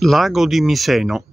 Lago di Miseno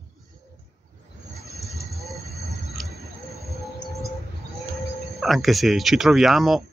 anche se ci troviamo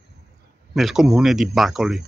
nel comune di Bacoli.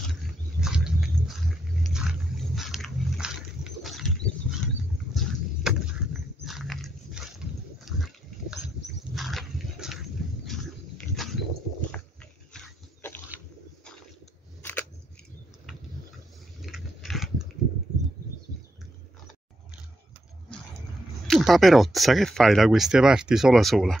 Paperozza, che fai da queste parti sola sola?